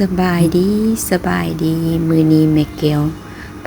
สบายดีสบายดี มือนี้แม่แก้ว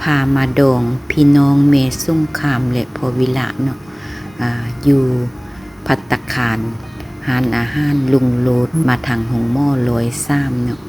พามาดองพี่น้องเมสุ่งคามและพอวิละเนาะออยู่พัตตคารหานอาหารลุงโลดมาทางหงหม้อลอยซ้ำเนาะ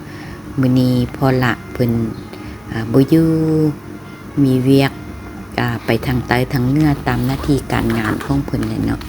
มือนี้พอละเพิ่นอาบ่อยู่มีเวียกไปทางใต้ทางเนื้อตามหน้าที่การงานของเพิ่นเลยเนาะ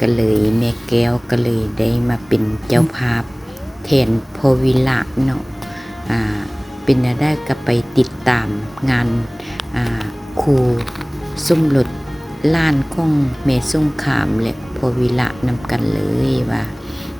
ก็เลยแม่แก้วก็เลยได้มาเป็นเจ้าภาพแทนพอวิละเนาะ เป็นได้ก็ไปติดตามงานครูส้มหลดล้านของเมส่งขามและพอวิละนำกันเลยว่า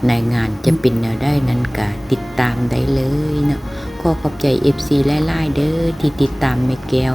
ในงานจะเป็นแนวได้นั้นก็ติดตามได้เลยเนาะขอขอบใจ FC ไล่ๆเด้อที่ติดตามเมแก้ว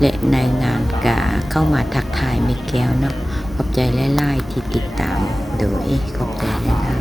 และในงานก็เข้ามาทักทายเมแก้วเนาะขอบใจไล่ๆที่ติดตามโดยขอบใจไล่ๆหนึ่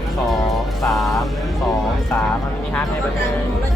งสองสาม สองสามมันมีฮาร์ดให้เบอร์หนึ่งมีฮาร์ดเด้อ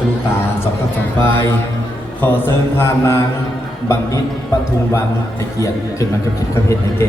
นาทางจักรลูกตาสองกับสองไฟขอเชิญพานนางบังดิษปทุมวังตะเกียนขึ้นมากับคิดกับเพชรในแก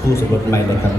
คู่สมรสใหม่เลยครับ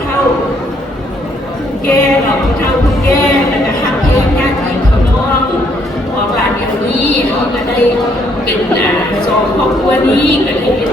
เท่าแก่หรอกเท่าผู้แก่แล้วก็ทำเพลงญาติเขาน้องออกหลานอย่างนี้เขาก็ได้เป็นอ่าสองครอบครัวนี้ก็ได้เป็น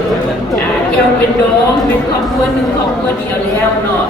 อ่าแก้วเป็นดองเป็นครอบครัวหนึ่งครอบครัวเดียวแล้วเนาะ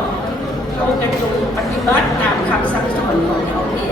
เขาจะจงปฏิบัติตามคำสั่งสอนของเท่าแก่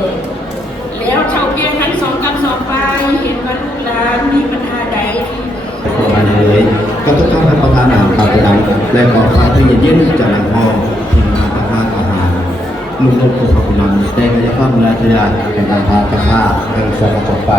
แล้วเท่าแก่ทั้งสองกำสองฝ่ายเห็นว่าลูกหลานมีปัญหาใดประมาณนี้ก็ต้องเข้ารับประทานอาหารตามไปดังและขอฟ้าที่เย็นๆจากหลังห้อง ลุงลบขอบคุณนำแต่งกายภาพและทยานแห่งการพาประภาพแห่งสองต่อไป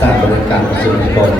สร้างบริการประสิทธิผล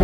เ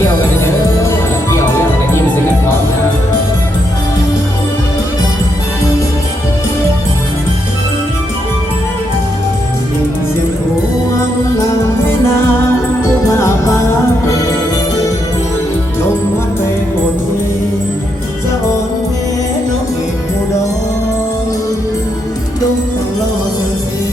you know what it is.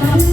โด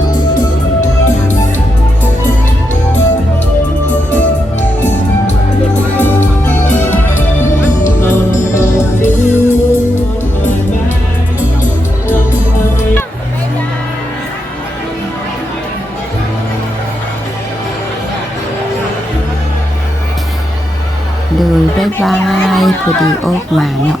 อดีออกมาเนาะ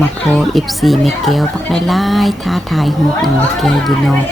มาโพเอฟซีเมเกลปักได้ไล่ท่าทายฮูปนำเมเกลอยู่เนาะ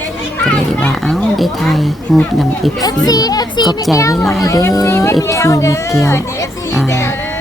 ก็เลยว่าเอ้าได้ทายฮูปนำเอฟซีขอบใจไล่ๆเด้อเอฟซีเมเกลอ่า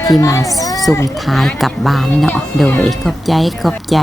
ที่มาส่งท้ายกลับบ้านเนาะโดยขอบใจขอบใจ